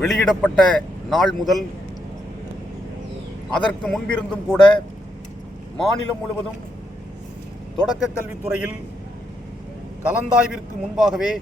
வெளியிடப்பட்ட நாள் முதல் அதற்கு முன்பிருந்தும் கூட மாநிலம் முழுவதும் தொடக்கக் கல்வித்துறையில் கலந்தாய்விற்கு முன்பாகவே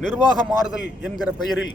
நிர்வாக மாறுதல் என்கிற பெயரில்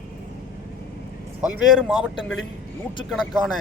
பல்வேறு மாவட்டங்களில் நூற்றுக்கணக்கான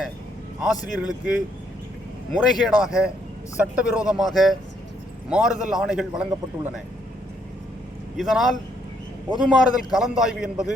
ஆசிரியர்களுக்கு முறைகேடாக சட்டவிரோதமாக மாறுதல் ஆணைகள் வழங்கப்பட்டுள்ளன. இதனால் பொது மாறுதல் கலந்தாய்வு என்பது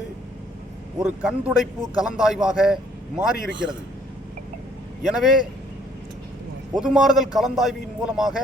ஒரு கண்துடைப்பு கலந்தாய்வாக மாறியிருக்கிறது. எனவே பொது மாறுதல் கலந்தாய்வின் மூலமாக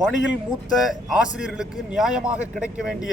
பணியில் மூத்த ஆசிரியர்களுக்கு நியாயமாக கிடைக்க வேண்டிய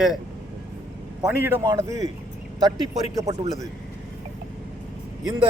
பணியிடமானது தட்டி பறிக்கப்பட்டுள்ளது. இந்த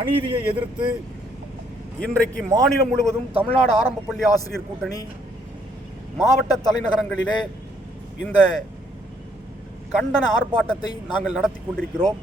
அநீதியை எதிர்த்து இன்றைக்கு மாநிலம் முழுவதும் தமிழ்நாடு ஆரம்ப பள்ளி ஆசிரியர் கூட்டணி மாவட்ட தலைநகரங்களிலே இந்த கண்டன ஆர்ப்பாட்டத்தை நாங்கள் நடத்தி கொண்டிருக்கிறோம்.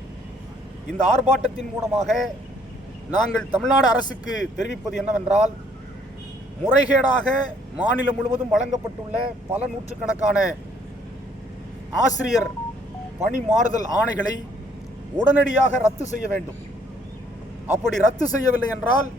இந்த ஆர்ப்பாட்டத்தின் மூலமாக நாங்கள் தமிழ்நாடு அரசுக்கு தெரிவிப்பது என்னவென்றால் முறைகேடாக மாநிலம் முழுவதும் வழங்கப்பட்டுள்ள பல நூற்றுக்கணக்கான ஆசிரியர் பணி மாறுதல் ஆணைகளை உடனடியாக ரத்து செய்ய வேண்டும். அப்படி ரத்து செய்யவில்லை என்றால்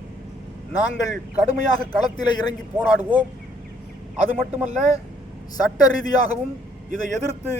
நாங்கள் கடுமையாக களத்திலே இறங்கி போராடுவோம். அது மட்டுமல்ல சட்ட ரீதியாகவும் இதை எதிர்த்து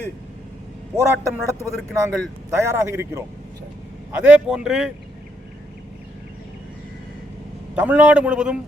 போராட்டம் நடத்துவதற்கு நாங்கள் தயாராக இருக்கிறோம். அதே போன்று தமிழ்நாடு முழுவதும்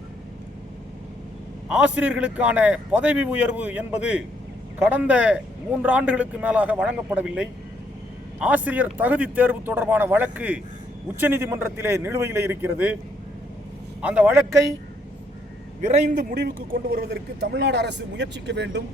ஆசிரியர்களுக்கான பதவி உயர்வு என்பது கடந்த மூன்றாண்டுகளுக்கு மேலாக வழங்கப்படவில்லை. ஆசிரியர் தகுதி தேர்வு தொடர்பான வழக்கு உச்சநீதிமன்றத்திலே நிலுவையில் இருக்கிறது. அந்த வழக்கை விரைந்து முடிவுக்கு கொண்டு வருவதற்கு தமிழ்நாடு அரசு முயற்சிக்க வேண்டும்.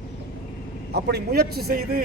அப்படி முயற்சி செய்து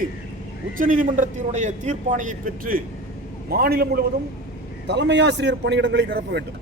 உச்சநீதிமன்றத்தினுடைய தீர்ப்பாணையை பெற்று மாநிலம் முழுவதும் தலைமை ஆசிரியர் பணியிடங்களை நிரப்ப வேண்டும்.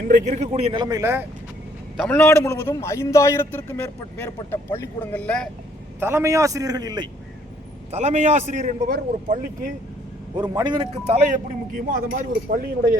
இன்றைக்கு இருக்கக்கூடிய நிலைமையில் தமிழ்நாடு முழுவதும் ஐந்தாயிரத்திற்கும் மேற்பட்ட மேற்பட்ட பள்ளிக்கூடங்களில் தலைமை ஆசிரியர்கள் இல்லை. தலைமை ஆசிரியர் என்பவர் ஒரு பள்ளிக்கு ஒரு மனிதனுக்கு தலை எப்படி முக்கியமோ அது மாதிரி ஒரு பள்ளியினுடைய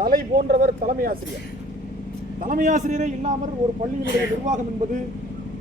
தலை போன்றவர் தலைமை ஆசிரியர். தலைமை ஆசிரியரே இல்லாமல் ஒரு பள்ளியினுடைய நிர்வாகம் என்பது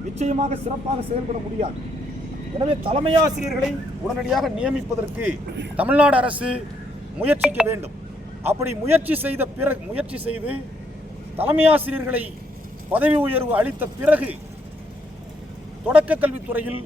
நிச்சயமாக சிறப்பாக செயல்பட முடியாது. எனவே தலைமை ஆசிரியர்களை உடனடியாக நியமிப்பதற்கு தமிழ்நாடு அரசு முயற்சிக்க வேண்டும். அப்படி முயற்சி செய்த பிறகு முயற்சி செய்து தலைமை ஆசிரியர்களை பதவி உயர்வு அளித்த பிறகு தொடக்க கல்வித்துறையில்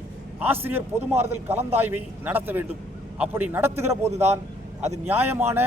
ஆசிரியர் பொதுமாறுதல் கலந்தாய்வை நடத்த வேண்டும். அப்படி நடத்துகிற போதுதான் அது நியாயமான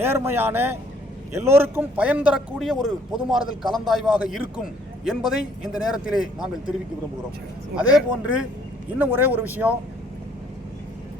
நேர்மையான எல்லோருக்கும் பயன் தரக்கூடிய ஒரு பொதுமாறுதல் கலந்தாய்வாக இருக்கும் என்பதை இந்த நேரத்திலே நாங்கள் தெரிவிக்க விரும்புகிறோம். அதே போன்று இன்னும் ஒரே ஒரு விஷயம்.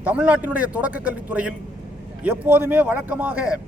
தமிழ்நாட்டினுடைய தொடக்க கல்வித்துறையில் எப்போதுமே வழக்கமாக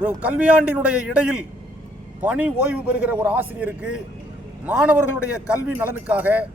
ஒரு கல்வியாண்டினுடைய இடையில் பணி ஓய்வு பெறுகிற ஒரு ஆசிரியருக்கு மாணவர்களுடைய கல்வி நலனுக்காக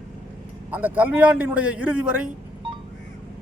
அந்த கல்வியாண்டினுடைய இறுதி வரை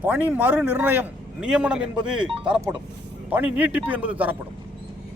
பணி மறு நிர்ணயம் நியமனம் என்பது தரப்படும். பணி நீட்டிப்பு என்பது தரப்படும்.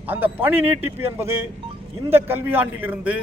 அந்த பணி நீட்டிப்பு என்பது இந்த கல்வியாண்டிலிருந்து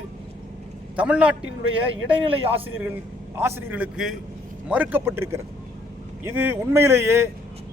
தமிழ்நாட்டினுடைய இடைநிலை ஆசிரியர்கள் ஆசிரியர்களுக்கு மறுக்கப்பட்டிருக்கிறது. இது உண்மையிலேயே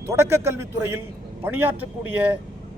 தொடக்க கல்வித்துறையில் பணியாற்றக்கூடிய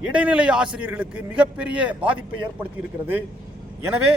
இடைநிலை ஆசிரியர்களுக்கு மிகப்பெரிய பாதிப்பை ஏற்படுத்தி இருக்கிறது எனவே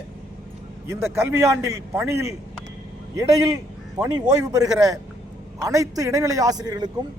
இந்த கல்வியாண்டில் பணியில் இடையில் பணி ஓய்வு பெறுகிற அனைத்து இடைநிலை ஆசிரியர்களுக்கும்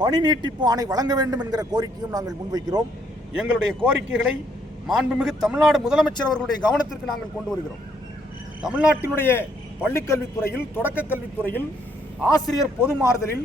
பணி நீட்டிப்பு ஆணை வழங்க வேண்டும் என்கிற கோரிக்கையும் நாங்கள் முன்வைக்கிறோம். எங்களுடைய கோரிக்கைகளை மாண்புமிகு தமிழ்நாடு முதலமைச்சர் அவர்களுடைய கவனத்திற்கு நாங்கள் கொண்டு வருகிறோம். தமிழ்நாட்டினுடைய பள்ளிக்கல்வித்துறையில் தொடக்க கல்வித்துறையில் ஆசிரியர் பொது மாறுதலில்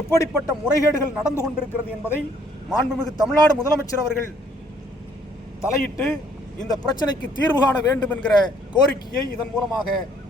எப்படிப்பட்ட முறைகேடுகள் நடந்து கொண்டிருக்கிறது என்பதை மாண்புமிகு தமிழ்நாடு முதலமைச்சர் அவர்கள் தலையிட்டு இந்த பிரச்சனைக்கு தீர்வு காண வேண்டும் என்கிற கோரிக்கையை இதன் மூலமாக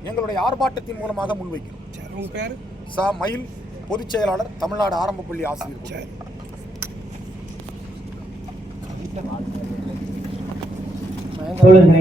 எங்களுடைய ஆர்ப்பாட்டத்தின் மூலமாக முன்வைக்கிறோம். சரி உங்க பேர்? சா. மயில் பொதுச் செயலாளர் தமிழ்நாடு ஆரம்ப பள்ளி ஆசிரியர் கூட்டணி. சரி. சொல்லுங்க